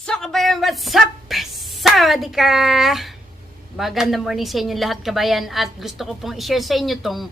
So, kabayan, what's up? Sawadee ka! Magandang morning sa inyo lahat, kabayan. At gusto ko pong i-share sa inyo tong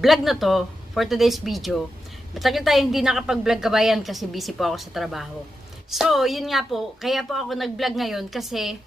vlog na to for today's video. Matagal tayo hindi nakapag-vlog, kabayan, kasi busy po ako sa trabaho. So, yun nga po. Kaya po ako nag-vlog ngayon kasi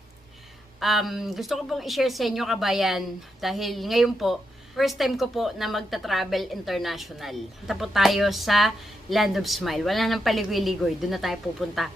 um, gusto ko pong i-share sa inyo, kabayan, dahil ngayon po, first time ko po na magta-travel international. Punta po tayo sa Land of Smile. Wala nang paligoy-ligoy. Doon na tayo pupunta.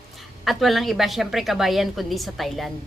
At walang iba, syempre, kabayan, kundi sa Thailand.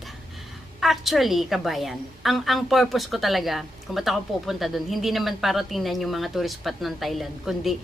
Actually, kabayan, ang ang purpose ko talaga, kung ba't ako pupunta doon, hindi naman para tingnan yung mga tourist spot ng Thailand, kundi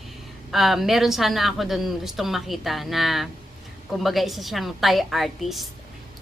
uh, meron sana ako doon gustong makita na kumbaga isa siyang Thai artist.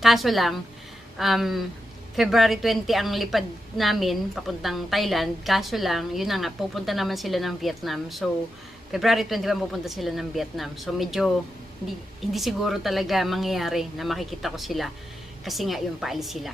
Kaso lang, um, February 20 ang lipad namin papuntang Thailand. Kaso lang, yun na nga, pupunta naman sila ng Vietnam. So, February 21 pupunta sila ng Vietnam. So, medyo hindi, hindi siguro talaga mangyayari na makikita ko sila. Kasi nga, yung paalis sila.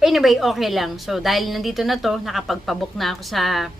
Anyway, okay lang. So, dahil nandito na to, nakapagpabook na ako sa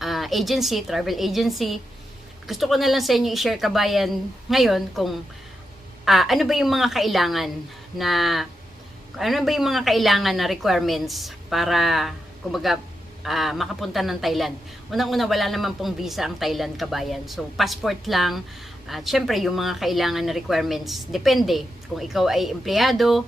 ah, agency, travel agency. Gusto ko na lang sa inyo i-share kabayan ngayon kung ah, ano ba yung mga kailangan na ano ba yung mga kailangan na requirements para kumbaga ah, makapunta ng Thailand. Unang-una wala naman pong visa ang Thailand kabayan. So passport lang at syempre yung mga kailangan na requirements depende kung ikaw ay empleyado,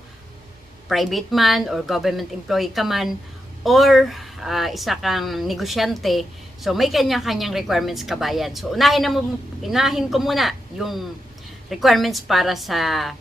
private man or government employee ka man or ah, isa kang negosyante. So may kanya-kanyang requirements kabayan. So unahin na mo unahin ko muna yung requirements para sa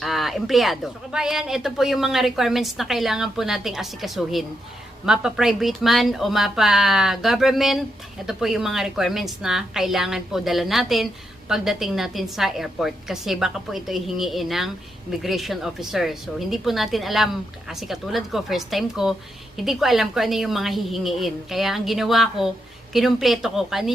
ah, empleyado. So kabayan, ito po yung mga requirements na kailangan po nating asikasuhin. Mapa-private man o mapa-government, ito po yung mga requirements na kailangan po dala natin pagdating natin sa airport. Kasi baka po ito ihingiin ng immigration officer. So, hindi po natin alam, kasi katulad ko, first time ko, hindi ko alam kung ano yung mga hihingiin. Kaya ang ginawa ko, kinumpleto ko. Kani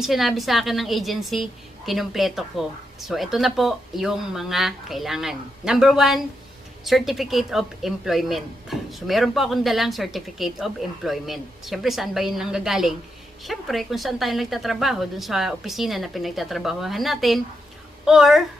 sinabi sa akin ng agency, kinumpleto ko. So, ito na po yung mga kailangan. Number one, Certificate of Employment. So, meron po akong dalang Certificate of Employment. Siyempre, saan ba yun lang gagaling? Siyempre, kung saan tayo nagtatrabaho, dun sa opisina na pinagtatrabahohan natin, or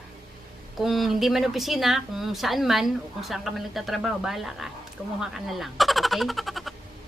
kung hindi man opisina, kung saan man, o kung saan ka man nagtatrabaho, bahala ka. Kumuha ka na lang. Okay?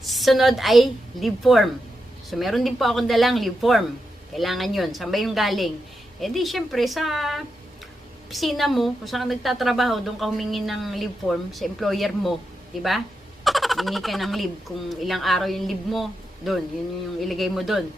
Sunod ay leave form. So, meron din po akong dalang leave form. Kailangan yun. Saan ba yung galing? Eh di, syempre, sa opisina mo, kung saan ka nagtatrabaho, doon ka humingi ng leave form sa employer mo. di ba? Hingi ka ng leave. Kung ilang araw yung leave mo, doon. Yun yung ilagay mo doon.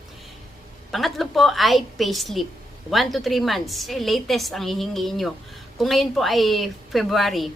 Pangatlo po ay payslip. 1 to 3 months. Eh, latest ang hihingiin nyo. Kung ngayon po ay February,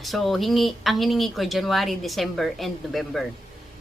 so hingi, ang hiningi ko January, December, and November.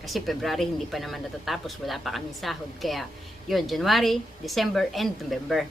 Kasi February hindi pa naman natatapos, wala pa kami sahod. Kaya, yun, January, December, and November.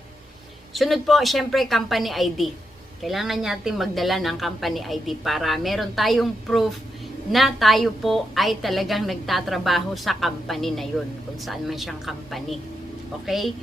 Sunod po, syempre, company ID. Kailangan natin magdala ng company ID para meron tayong proof na tayo po ay talagang nagtatrabaho sa company na yun, kung saan man siyang company. Okay?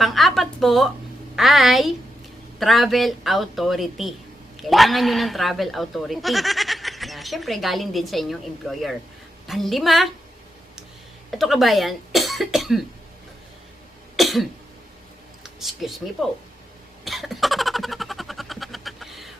Pang-apat po ay travel authority. Kailangan nyo ng travel authority. Na, syempre, galing din sa inyong employer. Panlima, ito kabayan, excuse me po.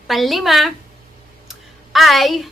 Panlima ay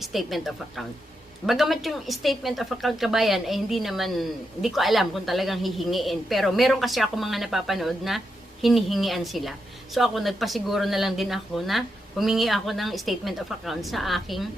statement of account. Bagamat yung statement of account kabayan ay hindi naman, hindi ko alam kung talagang hihingiin. Pero meron kasi ako mga napapanood na hinihingian sila. So ako nagpasiguro na lang din ako na humingi ako ng statement of account sa aking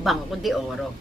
Bangko de Oro.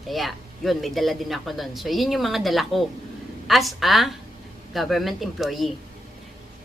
Kaya, yun, may dala din ako doon. So, yun yung mga dala ko as a government employee.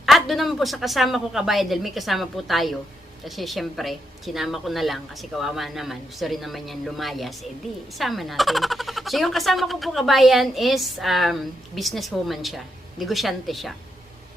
At doon naman po sa kasama ko kabayan, dahil may kasama po tayo, kasi syempre, sinama ko na lang kasi kawawa naman. Gusto rin naman yan lumayas. Eh di, isama natin. So yung kasama ko po kabayan is um, businesswoman siya. Negosyante siya.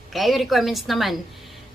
Kaya yung requirements naman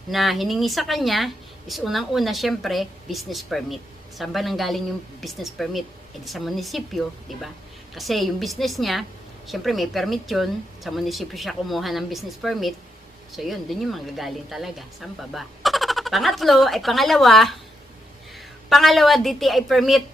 na hiningi sa kanya is unang-una syempre business permit. Saan ba nanggaling yung business permit? Eh di sa munisipyo, di ba? Kasi yung business niya, syempre may permit yun. Sa munisipyo siya kumuha ng business permit. So yun, dun yung manggagaling talaga. Saan pa ba? Pangatlo, ay pangalawa, pangalawa, DTI permit.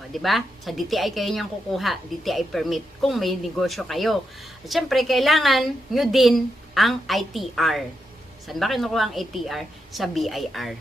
O, di ba? Sa DTI kayo niyang kukuha, DTI permit, kung may negosyo kayo. At syempre, kailangan nyo din ang ITR. Saan ba kinukuha ang ITR? Sa BIR.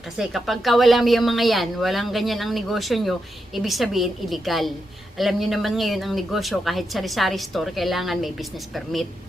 Kasi kapag ka wala yung mga yan, walang ganyan ang negosyo nyo, ibig sabihin illegal. Alam nyo naman ngayon ang negosyo, kahit sari-sari store, kailangan may business permit.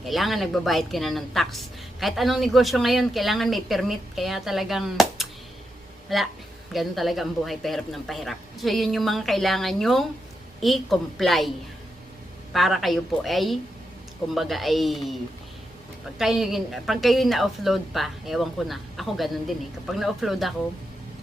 Kailangan nagbabayad ka na ng tax. Kahit anong negosyo ngayon, kailangan may permit. Kaya talagang, wala, ganun talaga ang buhay, pahirap ng pahirap. So yun yung mga kailangan nyong i-comply. Para kayo po ay, kumbaga ay, pag kayo, pag kayo na-offload pa, ewan ko na. Ako ganun din eh. Kapag na-offload ako,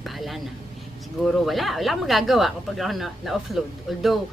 bahala na. Siguro wala. Wala magagawa kapag ako na- na-offload. Although,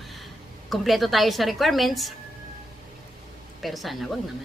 kompleto tayo sa requirements, pero sana wag naman.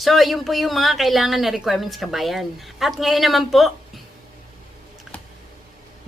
So, yun po yung mga kailangan na requirements kabayan. At ngayon naman po,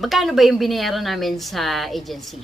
magkano ba yung binayaran namin sa agency?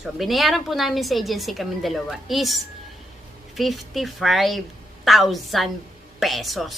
So, binayaran po namin sa agency kaming dalawa is 55,000 pesos.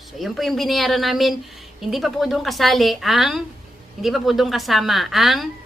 So, yun po yung binayaran namin. Hindi pa po doon kasali ang, hindi pa po doon kasama ang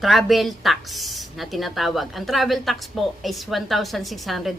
travel tax na tinatawag. Ang travel tax po is 1,620.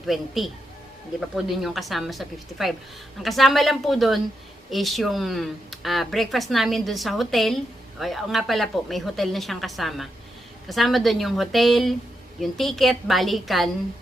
Hindi pa po doon yung kasama sa 55. Ang kasama lang po doon is yung ah, breakfast namin doon sa hotel. O, o nga pala po, may hotel na siyang kasama. Kasama doon yung hotel, yung ticket, balikan,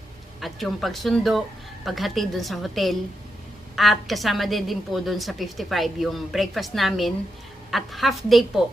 at yung pagsundo, paghatid doon sa hotel. At kasama din din po doon sa 55 yung breakfast namin. At half day po,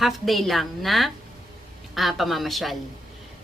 half day lang na ah, pamamasyal.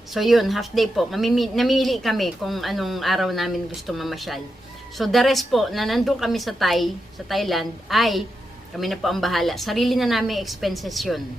So yun, half day po. Mamimi- namili kami kung anong araw namin gusto mamasyal. So the rest po, na nandun kami sa Thai, sa Thailand, ay kami na po ang bahala. Sarili na namin expenses yun.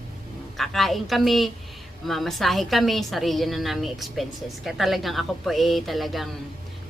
Kakain kami, mamasahe kami, sarili na namin expenses. Kaya talagang ako po eh, talagang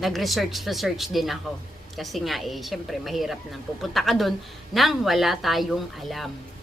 nag-research research din ako. Kasi nga eh, syempre mahirap nang pupunta ka dun nang wala tayong alam.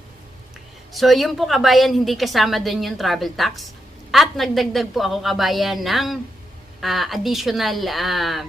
So, yun po kabayan, hindi kasama dun yung travel tax. At nagdagdag po ako kabayan ng ah, additional ah,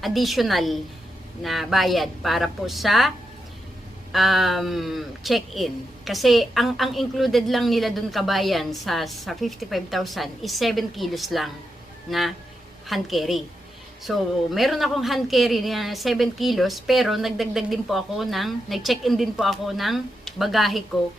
additional na bayad para po sa um, check-in. Kasi ang ang included lang nila dun kabayan sa sa 55,000 is 7 kilos lang na hand carry. So, meron akong hand carry na 7 kilos, pero nagdagdag din po ako ng, nag-check-in din po ako ng bagahe ko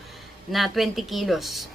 na 20 kilos.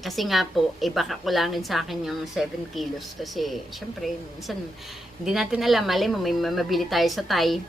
Kasi nga po, eh baka kulangin sa akin yung 7 kilos. Kasi, syempre, minsan, hindi natin alam, mali mo, may mabili tayo sa Thai,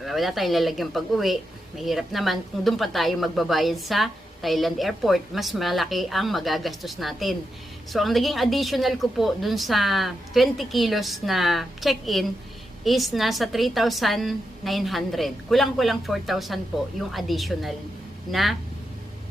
wala tayong lalagyan pag uwi, mahirap naman kung doon pa tayo magbabayad sa Thailand Airport, mas malaki ang magagastos natin. So, ang naging additional ko po dun sa 20 kilos na check-in is nasa 3,900. Kulang-kulang 4,000 po yung additional na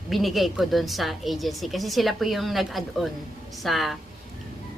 binigay ko dun sa agency. Kasi sila po yung nag-add-on sa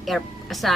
Air, sa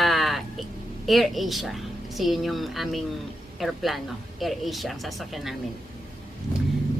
Air Asia. Kasi yun yung aming aeroplano. Air Asia ang sasakyan namin.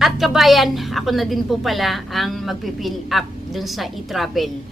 At kabayan, ako na din po pala ang magpipill up dun sa e-travel.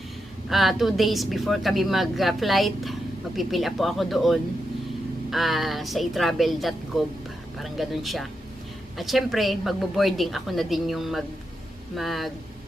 Ah, two days before kami mag-flight, magpipill up po ako doon ah, sa etravel.gov. Parang ganun siya. At syempre, magbo-boarding ako na din yung mag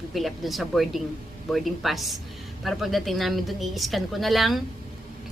mag-fill up dun sa boarding boarding pass. Para pagdating namin dun, i-scan ko na lang.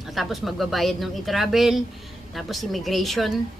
At tapos magbabayad ng e-travel. Tapos immigration.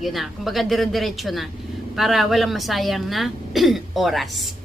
Yun na. Kumbaga, dire-diretso na. Para walang masayang na oras.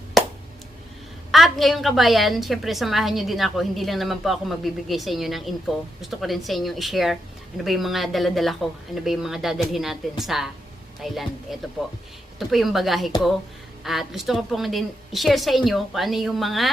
At ngayong kabayan, syempre samahan nyo din ako. Hindi lang naman po ako magbibigay sa inyo ng info. Gusto ko rin sa inyo i-share ano ba yung mga daladala ko. Ano ba yung mga dadalhin natin sa Thailand. Ito po. Ito po yung bagahe ko. At gusto ko pong din i-share sa inyo kung ano yung mga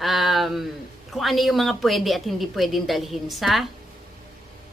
um, kung ano yung mga pwede at hindi pwedeng dalhin sa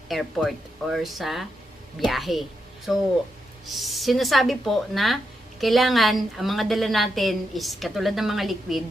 airport or sa biyahe. So, sinasabi po na kailangan ang mga dala natin is katulad ng mga liquid,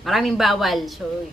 maraming bawal. So,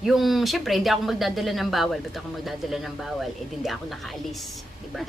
yung, syempre, hindi ako magdadala ng bawal. Ba't ako magdadala ng bawal? Eh, hindi ako nakaalis. Diba?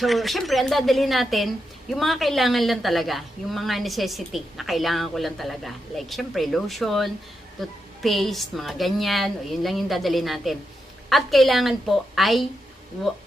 So, syempre, ang dadalhin natin, yung mga kailangan lang talaga. Yung mga necessity na kailangan ko lang talaga. Like, syempre, lotion, toothpaste, mga ganyan. O, yun lang yung dadalhin natin. At kailangan po ay wa-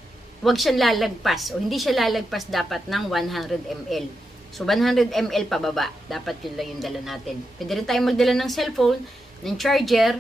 wag siyang lalagpas o hindi siya lalagpas dapat ng 100 ml. So 100 ml pababa, dapat yun lang yung dala natin. Pwede rin tayong magdala ng cellphone, ng charger,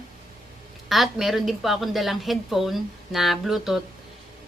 at meron din po akong dalang headphone na Bluetooth.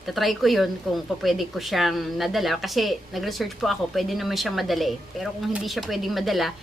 Tatry ko yun kung pa pwede ko siyang nadala. Kasi nag-research po ako, pwede naman siyang madala eh. Pero kung hindi siya pwedeng madala,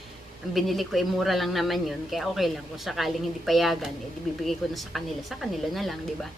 ang binili ko ay mura lang naman yun. Kaya okay lang. Kung sakaling hindi payagan, eh, bibigay ko na sa kanila. Sa kanila na lang, di ba?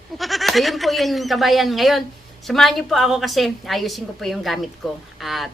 So, yun po yun, kabayan. Ngayon, samahan niyo po ako kasi ayusin ko po yung gamit ko. At,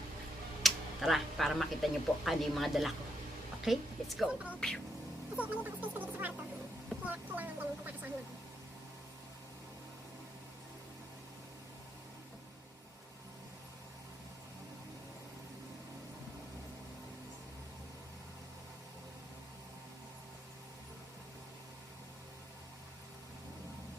tara, para makita niyo po ano yung mga dala ko. Okay? Let's go. Kasi maraming pang space ko dito sa kwarto. Kaya kailangan ganun pagkakasahin natin.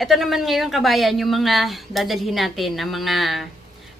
Ito naman ngayon kabayan, yung mga dadalhin natin na mga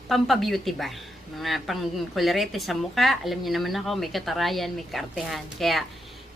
pampabeauty ba? Mga pang kolorete sa muka. Alam niyo naman ako, may katarayan, may kaartehan. Kaya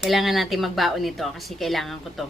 kailangan natin magbaon nito kasi kailangan ko to.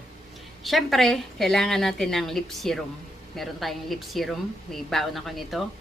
Siyempre, kailangan natin ng lip serum. Meron tayong lip serum. May baon ako nito.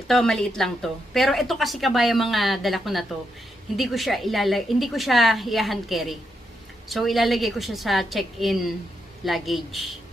Ito, maliit lang to. Pero ito kasi kabayan mga dala ko na to, hindi ko siya ilalagay, hindi ko siya i-hand carry. So, ilalagay ko siya sa check-in luggage.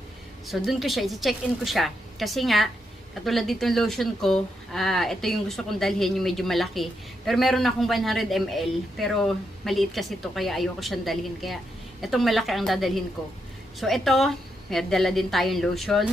So, dun ko siya, i-check-in ko siya. Kasi nga, katulad dito yung lotion ko, ah, ito yung gusto kong dalhin, yung medyo malaki. Pero meron akong 100 ml, pero maliit kasi to kaya ayoko siyang dalhin. Kaya, itong malaki ang dadalhin ko. So, ito, may dala din tayong lotion.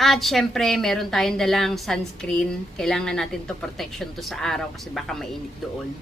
At, syempre, meron tayong dalang sunscreen. Kailangan natin to protection to sa araw kasi baka mainit doon.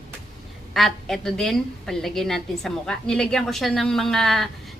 At ito din, palagay natin sa mukha. Nilagyan ko siya ng mga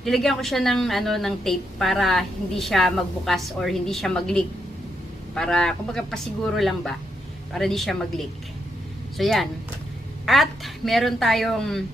nilagyan ko siya ng ano ng tape para hindi siya magbukas or hindi siya mag-leak. Para kumbaga pasiguro lang ba para hindi siya mag-leak. So yan. At meron tayong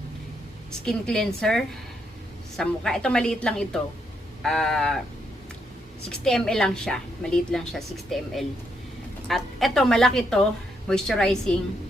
skin cleanser sa mukha. Ito maliit lang ito. Ah 60 ml lang siya. Maliit lang siya, 60 ml. At ito malaki to, moisturizing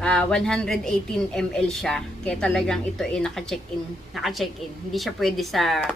ah 118 ml siya. Kaya talagang ito ay naka-check-in, naka-check-in. Hindi siya pwede sa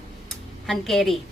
hand carry.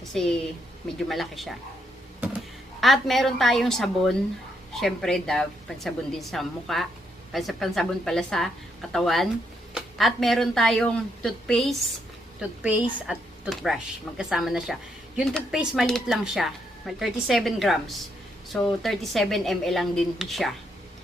Kasi medyo malaki siya. At meron tayong sabon. Syempre, Dove, pansabon din sa muka. Pans- Pansabon pala sa katawan. At meron tayong toothpaste, toothpaste at toothbrush. Magkasama na siya. Yung toothpaste, maliit lang siya. 37 grams. So, 37 ml lang din siya.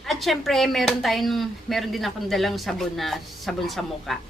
At syempre, meron tayong, meron din akong dalang sabon na sabon sa muka.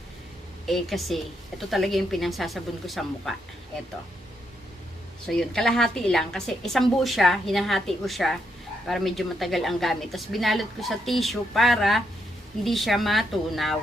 Eh, kasi, ito talaga yung pinangsasabon ko sa muka. Ito. So, yun. Kalahati lang. Kasi, isang buo siya. Hinahati ko siya para medyo matagal ang gamit. Tapos, binalot ko sa tissue para hindi siya matunaw.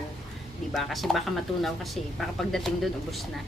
'Di ba Kasi baka matunaw kasi. Baka pagdating doon, ubos na.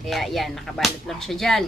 Kaya, yan. Nakabalot lang siya dyan.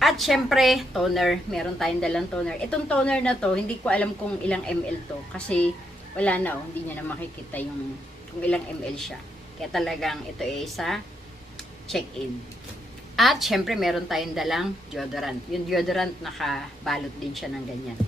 At syempre, toner. Meron tayong dalang toner. Itong toner na to, hindi ko alam kung ilang ml to. Kasi wala na oh, hindi niya na makikita yung kung ilang ml siya. Kaya talagang ito ay sa check-in. At syempre, meron tayong dalang deodorant. Yung deodorant, nakabalot din siya ng ganyan.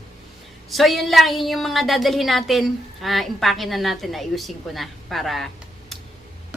So, yun lang. Yun yung mga dadalhin natin. Uh, impake na natin. Ayusin ko na para,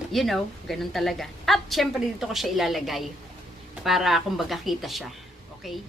you know, ganun talaga. At syempre, dito ko siya ilalagay para kumbaga kita siya okay?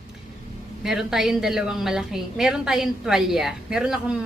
Meron tayong dalawang malaki. Meron tayong tuwalya. Meron akong,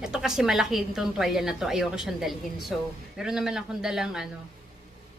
ito kasi malaki itong tuwalya na to. Ayoko siyang dalhin. So, meron naman akong dalang ano,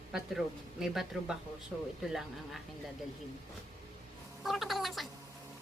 bathrobe. May bathrobe ako. So, ito lang ang aking dadalhin. Meron pang lang siya.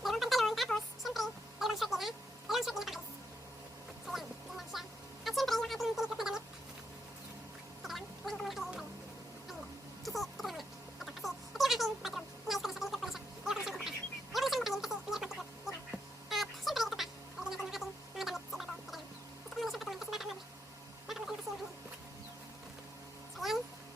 Meron pang tapos, syempre, dalawang short na